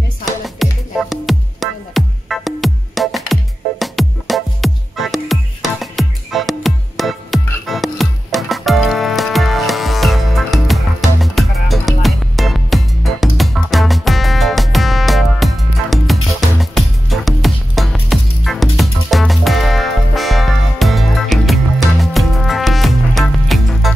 没啥了，对不对？